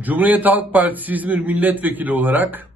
Cumhuriyet Halk Partisi İzmir Milletvekili olarak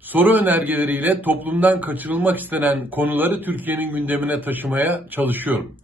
soru önergeleriyle toplumdan kaçırılmak istenen konuları Türkiye'nin gündemine taşımaya çalışıyorum.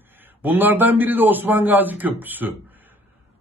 Bunlardan biri de Osman Gazi Köprüsü.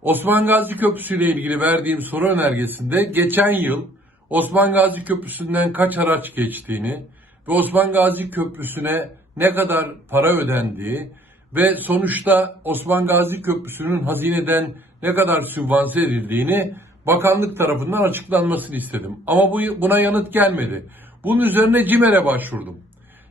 Osman Gazi Köprüsü ile ilgili verdiğim soru önergesinde geçen yıl Osman Gazi Köprüsü'nden kaç araç geçtiğini ve Osman Gazi Köprüsü'ne ne kadar para ödendiği ve sonuçta Osman Gazi Köprüsü'nün hazineden ne kadar sübvanse edildiğini bakanlık tarafından açıklanmasını istedim. Ama bu, buna yanıt gelmedi. Bunun üzerine CİMER'e başvurdum.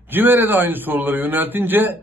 CİMER'e de aynı soruları yöneltince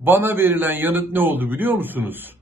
bana verilen yanıt ne oldu biliyor musunuz?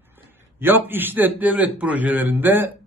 Yap işlet devlet projelerinde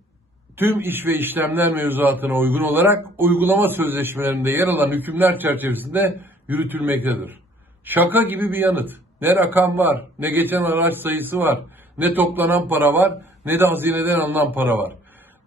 tüm iş ve işlemler mevzuatına uygun olarak uygulama sözleşmelerinde yer alan hükümler çerçevesinde yürütülmektedir. Şaka gibi bir yanıt. Ne rakam var, ne geçen araç sayısı var, ne toplanan para var, ne de hazineden alınan para var.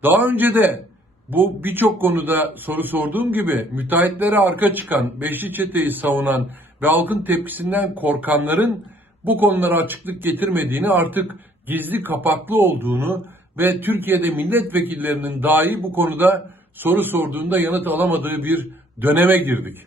Daha önce de bu birçok konuda soru sorduğum gibi müteahhitlere arka çıkan, beşli çeteyi savunan ve halkın tepkisinden korkanların bu konulara açıklık getirmediğini artık gizli kapaklı olduğunu ve Türkiye'de milletvekillerinin dahi bu konuda soru sorduğunda yanıt alamadığı bir döneme girdik.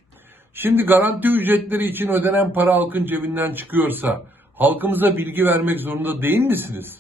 Şimdi garanti ücretleri için ödenen para halkın cebinden çıkıyorsa halkımıza bilgi vermek zorunda değil misiniz?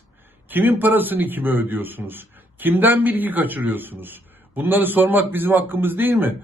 Kimin parasını kime ödüyorsunuz? Kimden bilgi kaçırıyorsunuz? Bunları sormak bizim hakkımız değil mi?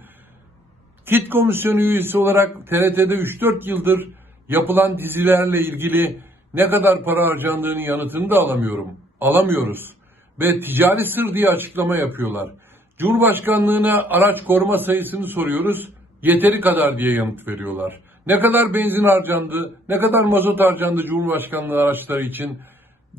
Kit komisyonu üyesi olarak TRT'de 3-4 yıldır yapılan dizilerle ilgili ne kadar para harcandığının yanıtını da alamıyorum. Alamıyoruz. Ve ticari sır diye açıklama yapıyorlar. Cumhurbaşkanlığına araç koruma sayısını soruyoruz. Yeteri kadar diye yanıt veriyorlar. Ne kadar benzin harcandı, ne kadar mazot harcandı Cumhurbaşkanlığı araçları için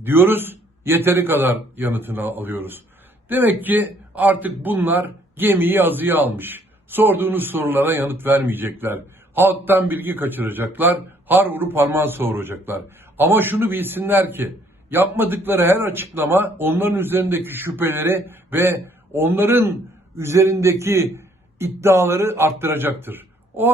diyoruz. Yeteri kadar yanıtını alıyoruz. Demek ki artık bunlar gemiyi azıya almış. Sorduğunuz sorulara yanıt vermeyecekler. Halktan bilgi kaçıracaklar, har vurup harman savuracaklar. Ama şunu bilsinler ki yapmadıkları her açıklama onların üzerindeki şüpheleri ve onların üzerindeki iddiaları arttıracaktır. O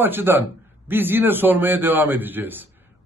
açıdan biz yine sormaya devam edeceğiz.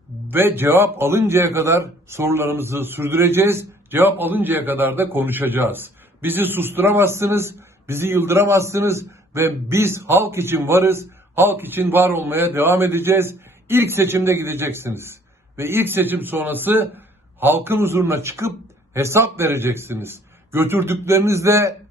Ve cevap alıncaya kadar sorularımızı sürdüreceğiz. Cevap alıncaya kadar da konuşacağız. Bizi susturamazsınız, bizi yıldıramazsınız ve biz halk için varız. Halk için var olmaya devam edeceğiz. İlk seçimde gideceksiniz. Ve ilk seçim sonrası halkın huzuruna çıkıp hesap vereceksiniz. Götürdüklerinizle,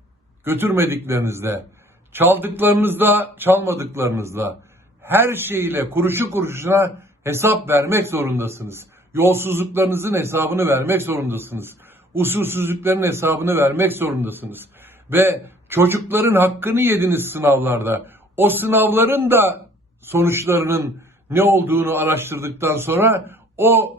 götürmediklerinizle, çaldıklarınızla, çalmadıklarınızla, her şeyle kuruşu kuruşuna hesap vermek zorundasınız. Yolsuzluklarınızın hesabını vermek zorundasınız. Usulsüzlüklerin hesabını vermek zorundasınız. Ve çocukların hakkını yediniz sınavlarda. O sınavların da sonuçlarının ne olduğunu araştırdıktan sonra o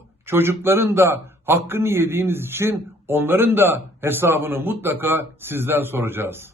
çocukların da hakkını yediğiniz için onların da hesabını mutlaka sizden soracağız.